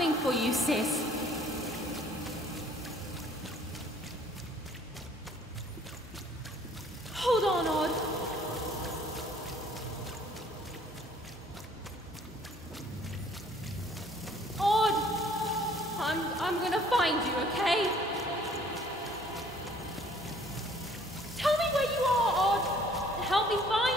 coming for you, sis.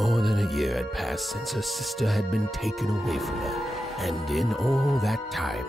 More than a year had passed since her sister had been taken away from her, and in all that time,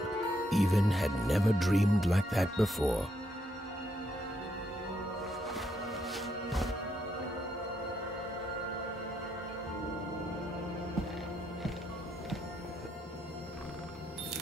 Even had never dreamed like that before.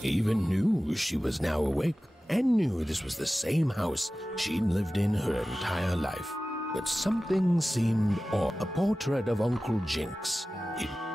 Even knew she was now awake and knew this was the same house she'd lived in her entire life. But something seemed off. A portrait of Uncle Jinx,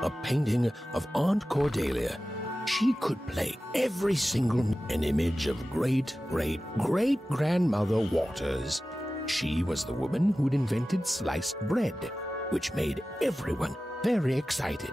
a painting of Aunt Cordelia. She could play every single an image of great, great, great grandmother Waters. She was the woman who'd invented sliced bread, which made everyone very excited.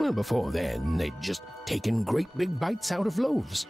Well, before then, they'd just taken great big bites out of loaves.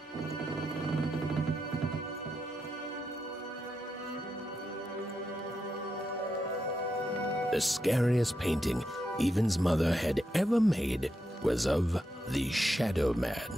The scariest painting Even's mother had ever made was of the Shadow Man,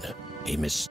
a mys-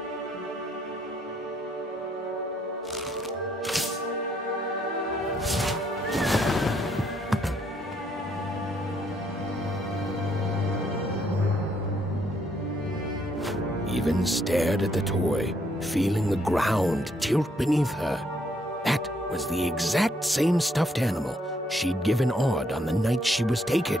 her. That was the exact same stuffed animal she'd given Odd on the night she was taken.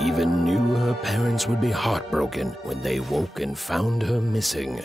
Even knew her parents would be heartbroken when they woke and found her missing.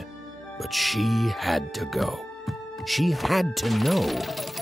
But she had to go. She had to know.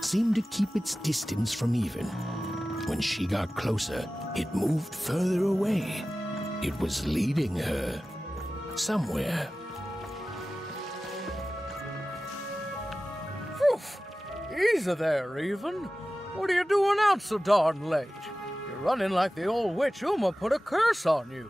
Seemed to keep its distance from Even. When she got closer, it moved further away. It was leading her somewhere. Easy there, Even. What are you doing out so darn late? You're running like the old witch Uma put a curse on you.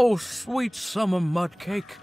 Oh, sweet summer mudcake.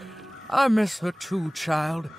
I miss her too, child.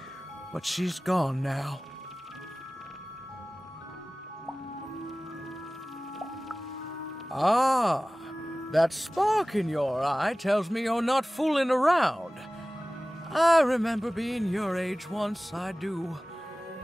But she's gone now. Ah, that spark in your eye tells me you're not fooling around. I remember being your age once, I do.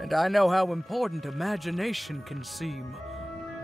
And I know how important imagination can seem.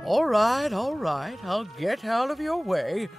All right, all right, I'll get out of your way.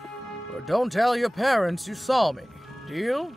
But don't tell your parents you saw me. Deal?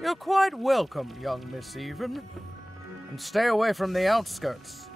You're quite welcome, young Miss Even. And stay away from the outskirts.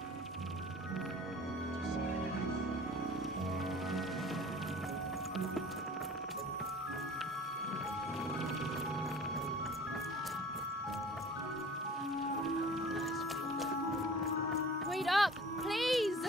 Wait up, please!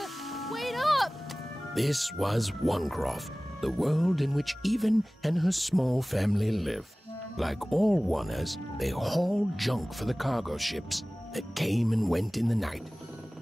Wait up! This was Onecroft, the world in which Even and her small family lived. Like all Oners, they hauled junk for the cargo ships that came and went in the night.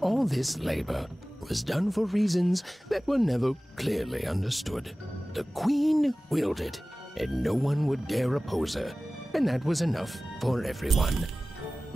All this labor was done for reasons that were never clearly understood. The queen willed it, and no one would dare oppose her. And that was enough for everyone.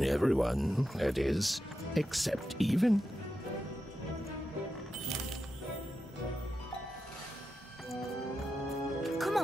Everyone, that is, except even.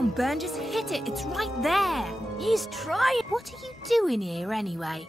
On, Burn, just hit it. It's right there. He's trying. What are you doing here anyway?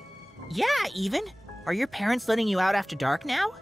Yeah, even. Are your parents letting you out after dark now?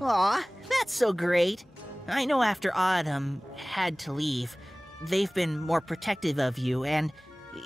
Aw, that's so great. I know after Autumn had to leave, they've been more protective of you, and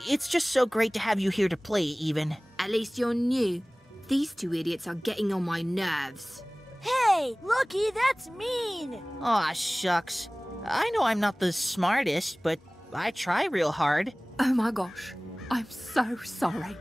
it's just so great to have you here to play, even. At least you're new. These two idiots are getting on my nerves. Hey, Lucky, that's mean. Aw, shucks. I know I'm not the smartest, but I try real hard. Oh my gosh. I'm so sorry.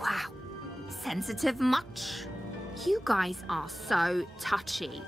Wow. Sensitive much? You guys are so touchy.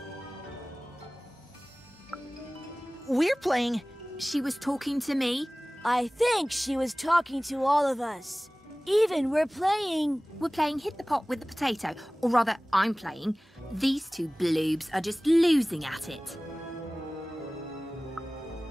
We're playing. She was talking to me. I think she was talking to all of us. Even we're playing. We're playing Hit the Pot with the Potato. Or rather, I'm playing. These two bloobs are just losing at it.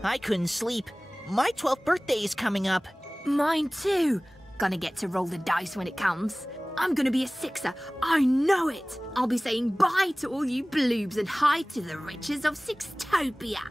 I couldn't sleep. My 12th birthday is coming up. Mine too. Gonna get to roll the dice when it comes. I'm gonna be a sixer. I know it. I'll be saying bye to all you bloobs and hi to the riches of Sixtopia.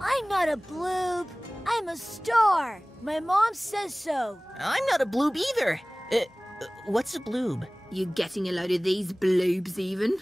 I'm not a bloob. I'm a star. My mom says so. I'm not a bloob either. Uh, uh, what's a bloob? You getting a load of these bloobs, even?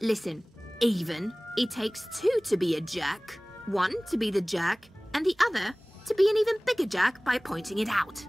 Listen, even, it takes two to be a jerk. One to be the jerk, and the other to be an even bigger jerk by pointing it out.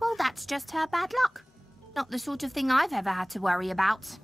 Well, that's just her bad luck. Not the sort of thing I've ever had to worry about.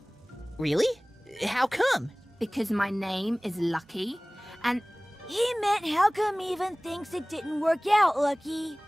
Really? How come? Because my name is Lucky, and He meant how come even thinks it didn't work out, Lucky?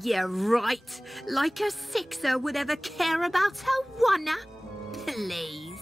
Yeah, right. Like a sixer would ever care about her wanna. Please.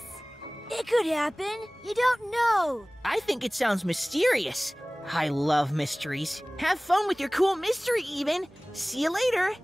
It could happen. You don't know. I think it sounds mysterious. I love mysteries. Have fun with your cool mystery, even. See you later.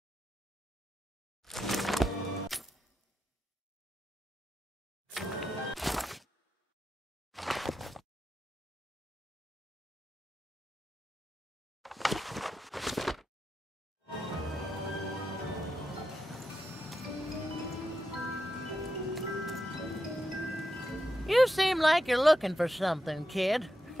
Seem like you're looking for something, kid.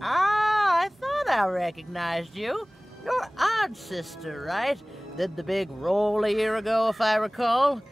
ah, I thought I recognized you. You're Odd Sister, right? Did the big roll a year ago, if I recall.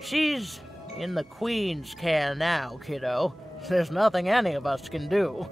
She's in the Queen's care now, kiddo. There's nothing any of us can do.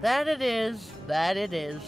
That it is, that it is.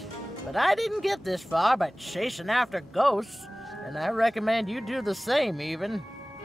But I didn't get this far by chasing after ghosts, and I recommend you do the same, even.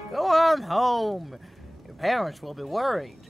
Go on home. Your parents will be worried.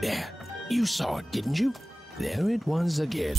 There, you saw it, didn't you? There it was again.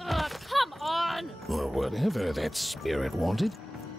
Ugh, come on! Or whatever that spirit wanted.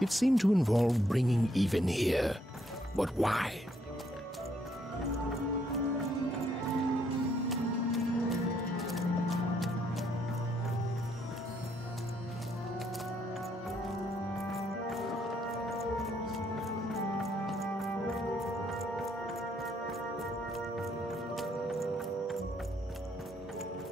It seemed to involve bringing even here. But why?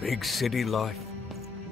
Big city life.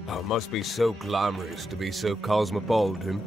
Oh, must be so glamorous to be so cosmopolitan.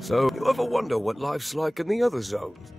So, you ever wonder what life's like in the other zones?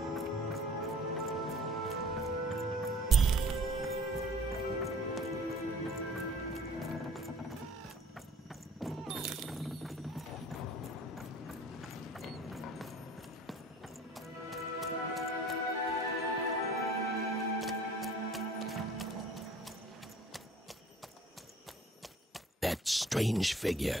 Strange figure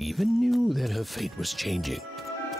even knew that her fate was changing,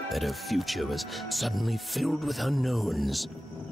that her future was suddenly filled with unknowns.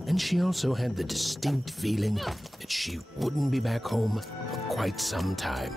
And she also had the distinct feeling that she wouldn't be back home for quite some time.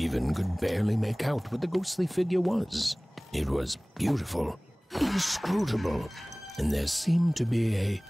Even could barely make out what the ghostly figure was. It was beautiful, inscrutable, and there seemed to be a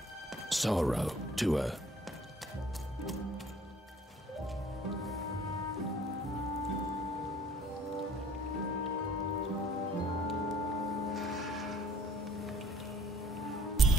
sorrow to her.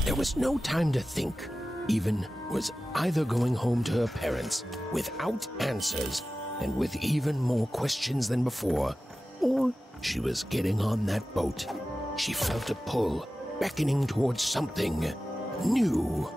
There was no time to think. Even was either going home to her parents without answers and with even more questions than before, or she was getting on that boat. She felt a pull, beckoning towards something new.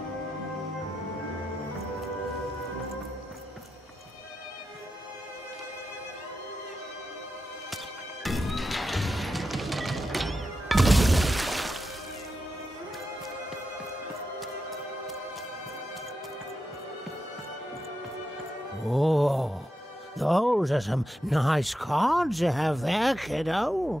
Those are some nice cards you have there, kiddo.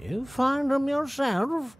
You find them yourself?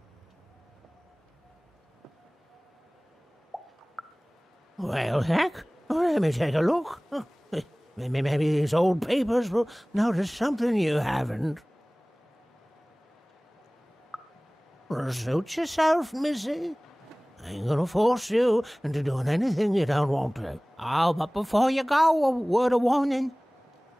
Well, heck, let me take a look. Maybe, maybe these old papers will notice something you haven't. Suit yourself, missy. I ain't gonna force you into doing anything you don't want to. Oh, but before you go, a word of warning.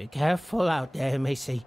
Be careful out there, Missy.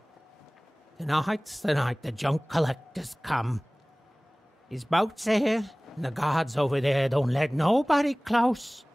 Tonight's the night the junk collectors come. His boat's here, and the guards over there don't let nobody close.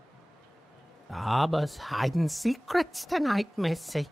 The harbor's hiding secrets tonight, Missy.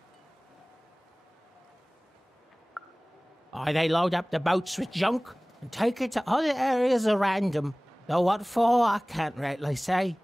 Or they load up the boats with junk and take it to other areas around them. Though what for, I can't rightly say.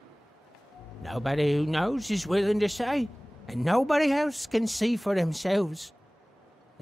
Nobody who knows is willing to say, and nobody else can see for themselves.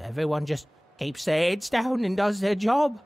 Everyone just keeps their heads down and does their job.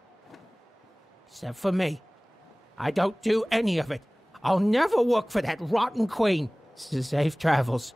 Except for me. I don't do any of it. I'll never work for that rotten queen. Safe travels.